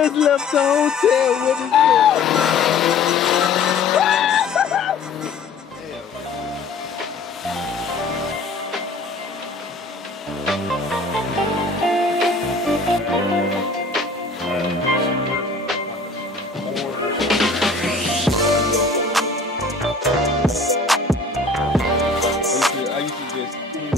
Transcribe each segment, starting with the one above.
just left the hotel. What is this?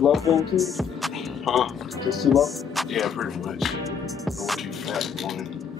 Too low for him too? Huh? Just too low? Yeah, pretty much. Going too fast on him.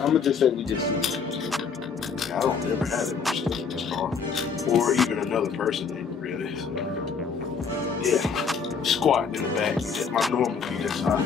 I'm gonna just say we just I don't ever have that much stuff in this car. Or even another person, really. So, yeah. Squatting in the back. My normal this high.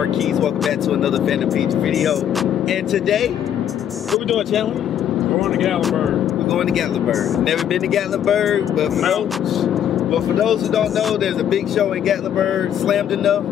Marquise. Welcome back to another Phantom Peach video. And today, what we doing, Chandler? Going to Gatlinburg. We're going to Gatlinburg. Never been to Gatlinburg, but for those, but for those who don't know, there's a big show in Gatlinburg, Slammed Enuff,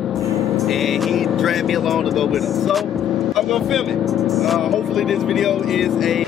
and he dragged me along to go with him. So I'm gonna film it. Uh, hopefully, this video is a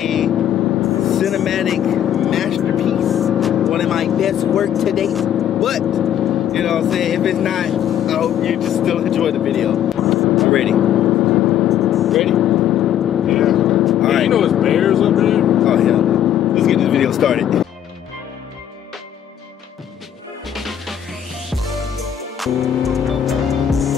cinematic masterpiece, one of my best work to date. But you know what I'm saying? If it's not, I hope you just still enjoy the video. I'm ready. Ready? Yeah. All Yeah, right. You know it's bears up there? Oh hell no. Let's get this video started.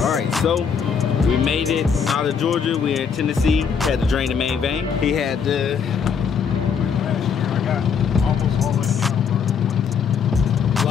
Alright, so we made it out of Georgia. We're in Tennessee. Had to drain the main vein. He had to I got almost all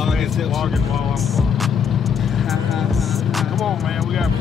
the way to His hill. Logging while I'm vlogging. Come on, man. We got.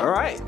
All right.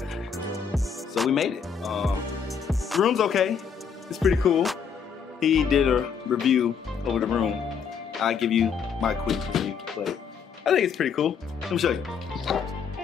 So we made it. Um, the room's okay. It's pretty cool. He did a review over the room. I'll give you my quick review, but I think it's pretty cool. Let me show you.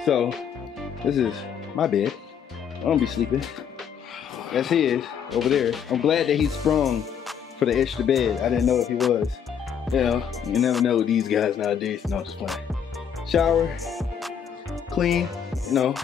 So, this is my bed. I don't be sleeping. That's his over there. I'm glad that he sprung for the extra bed. I didn't know if he was. You know, you never know with these guys nowadays. No, just playing. Shower, clean, you know,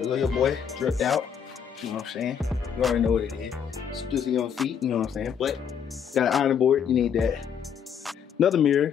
little boy dripped out. You know what I'm saying? You already know what it is. Just on your feet, you know what I'm saying? But got an iron board, you need that. Another mirror,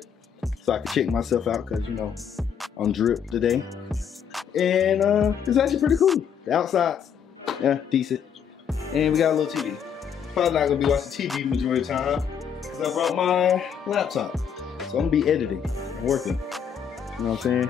so I can check myself out because you know I'm dripped today. And uh it's actually pretty cool. The outside's yeah, decent. And we got a little TV. Probably not gonna be watching TV the majority of the time because I brought my laptop. So I'm gonna be editing and working. You know what I'm saying?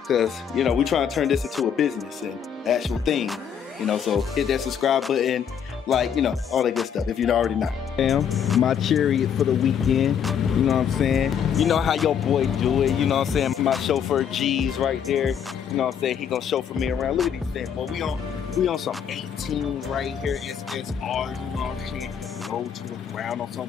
Because, you know, we trying to turn this into a business and actual thing. You know, so hit that subscribe button, like, you know, all that good stuff if you already know. Damn, my chariot for the weekend. You know what I'm saying? You know how your boy do it. You know what I'm saying? My chauffeur G's right there. You know what I'm saying? He gonna chauffeur me around. Look at these things, boy. We on we on some 18s right here. It's it's SSR, you know what I'm saying? Go to the ground on some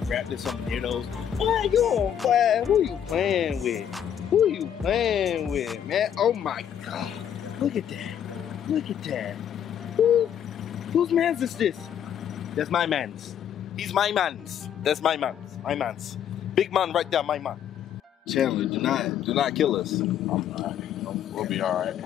Raptors, some Dittos. Boy, you on fire. Who you playing with? Who you playing with, man? Oh my god. Look at that. Look at that. Who, whose man's is this? That's my man's. He's my man's. That's my man's. My man's. Big man right there, my man. Chandler, do not do not kill us. We'll be alright.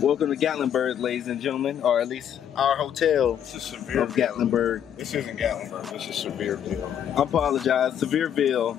Welcome to Gatlinburg, ladies and gentlemen, or at least our hotel This is severe. of Gatlinburg. This isn't Gatlinburg. This is Sevierville. I apologize. Sevierville,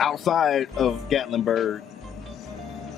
outside of Gatlinburg,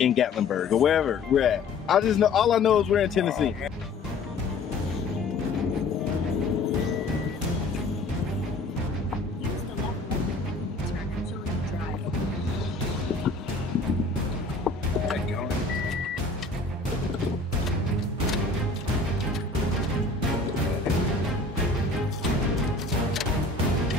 in Gatlinburg or wherever we're at. I just know all I know is we're in oh, Tennessee. Use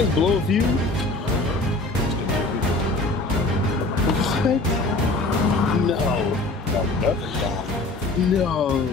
just blow a fuse? What? No. No, nothing down. No.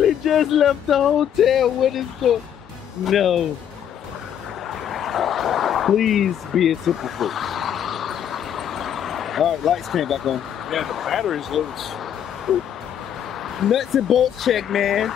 They just left the hotel. What is going? No. Please be a simple foot. All right, lights came back on. Yeah, the battery's loose. Nuts and bolts check, man.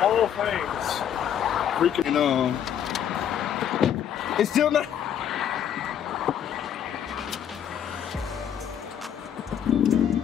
All things. Freaking. Um, it's still not.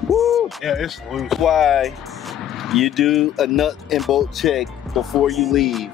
Woo! Yeah, it's loose. Why you do a nut and bolt check before you leave.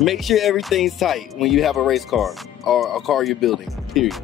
Make sure everything's tight when you have a race car or a car you're building. Period.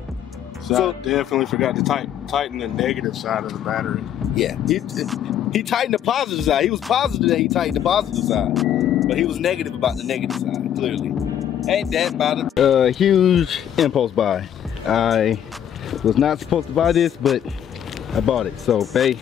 So, So- I definitely forgot to tighten, tighten the negative side of the battery. Yeah, he he tightened the positive side. He was positive that he tightened the positive side, but he was negative about the negative side. Clearly, ain't that about it? A huge impulse buy. I was not supposed to buy this, but I bought it. So, Bay.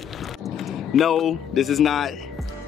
No, this is not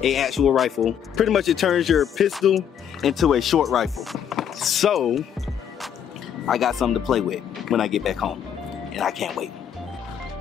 a actual rifle. Pretty much, it turns your pistol into a short rifle. So, I got something to play with when I get back home, and I can't wait.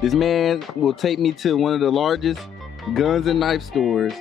This man will take me to one of the largest guns and knife stores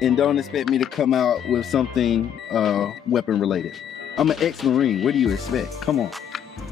and don't expect me to come out with something uh, weapon related. I'm an ex-Marine. What do you expect? Come on.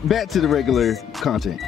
Back to the regular content.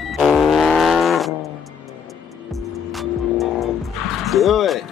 Do it.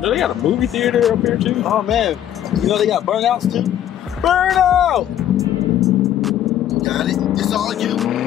No, they got a movie theater up here too. Oh man, you know they got burnouts too? Burnout! Got it. It's all you.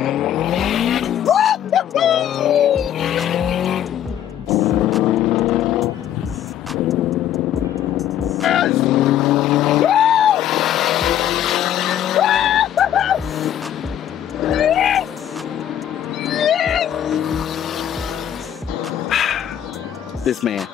This man.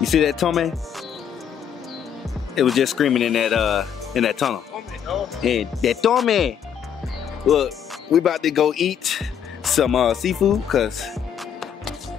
You see that Tomei? It was just screaming in that uh in that tunnel. And that Tomei. Look, we about to go eat some uh seafood cause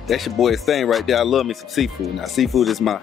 that's your boy's thing right there. I love me some seafood. Now seafood is my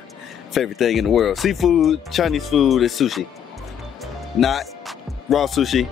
favorite thing in the world. Seafood, Chinese food, is sushi. Not raw sushi.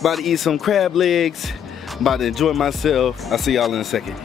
About to eat some crab legs. About to enjoy myself. I'll see y'all in a second.